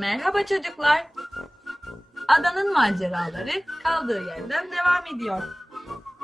Merhaba çocuklar. Adanın maceraları kaldığı yerden devam ediyor.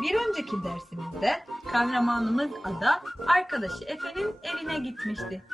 Bir önceki dersimizde kahramanımız Ada arkadaşı Efe'nin evine gitmişti.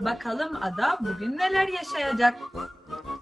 Bakalım Ada bugün neler yaşayacak?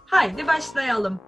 Haydi başlayalım.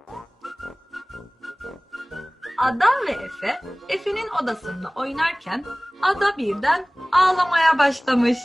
Ada ve Efe, Efe'nin odasında oynarken Ada birden ağlamaya başlamış.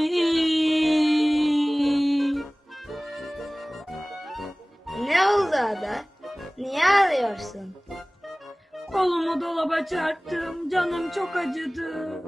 Ne oldu Ada? Niye ağlıyorsun? Kolumu dolaba çarptım. Canım çok acıdı.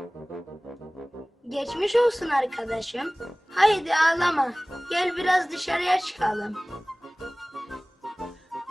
Geçmiş olsun arkadaşım. Haydi ağlama. Gel biraz dışarıya çıkalım.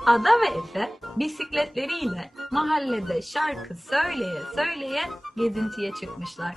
Ada ve Efe bisikletleriyle mahallede şarkı söyleye söyleye gezintiye çıkmışlar.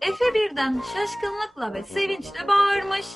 Efe birden şaşkınlıkla ve sevinçle bağırmış.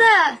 Ada!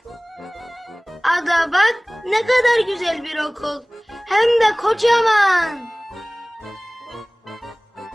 Ada bak ne kadar güzel bir okul. Hem de kocaman.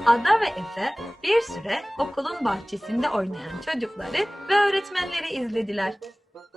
Ada ve Efe bir süre okulun bahçesinde oynayan çocukları ve öğretmenleri izlediler.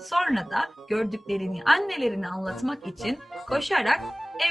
Sonra da gördüklerini annelerine anlatmak için koşarak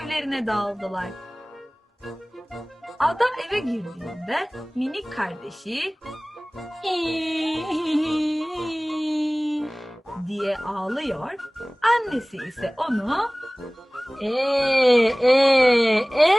evlerine dağıldılar. Ada eve girdiğinde minik kardeşi diye ağlıyor. Annesi ise onu Ee, ee, ee.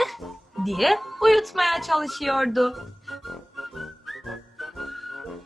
diye uyutmaya çalışıyordu.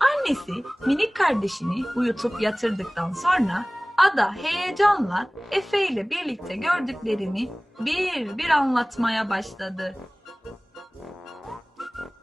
Annesi minik kardeşini uyutup yatırdıktan sonra Ada heyecanla Efe ile birlikte gördüklerini bir bir anlatmaya başladı.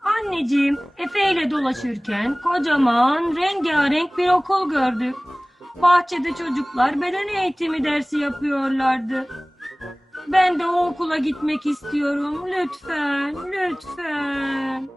Anneciğim, Efe ile dolaşırken kocaman rengarenk bir okul gördük. Bahçede çocuklar beden eğitimi dersi yapıyorlardı. Ben de o okula gitmek istiyorum. Lütfen, lütfen.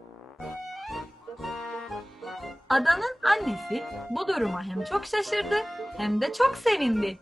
Ada'nın annesi bu duruma hem çok şaşırdı hem de çok sevindi.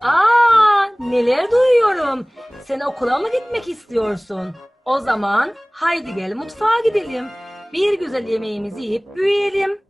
Aa, neler duyuyorum. Sen okula mı gitmek istiyorsun? O zaman haydi gel mutfağa gidelim. Bir güzel yemeğimizi yiyip büyüyelim.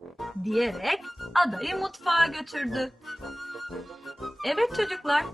diyerek adayı mutfağa götürdü. Evet çocuklar,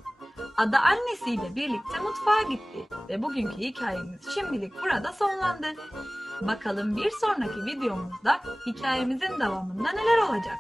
Ada annesiyle birlikte mutfağa gitti ve bugünkü hikayemiz şimdilik burada sonlandı. Bakalım bir sonraki videomuzda hikayemizin devamında neler olacak?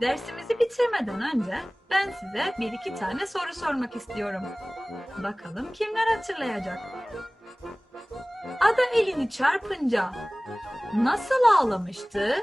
Dersimizi bitirmeden önce ben size bir iki tane soru sormak istiyorum. Bakalım kimler hatırlayacak? Ada elini çarpınca nasıl ağlamıştı?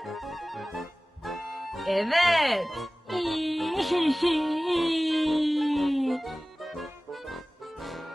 Evet.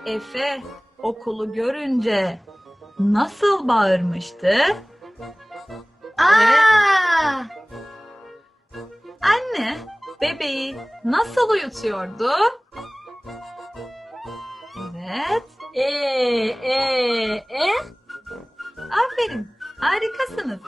Efe okulu görünce nasıl bağırmıştı? Aa! Anne bebeği nasıl uyutuyordu? Evet. Ee, ee, ee. Aferin. Harikasınız.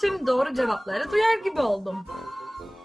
Tüm doğru cevapları duyar gibi oldum.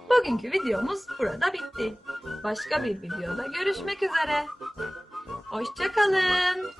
Bugünkü videomuz burada bitti. Başka bir videoda görüşmek üzere. Hoşçakalın.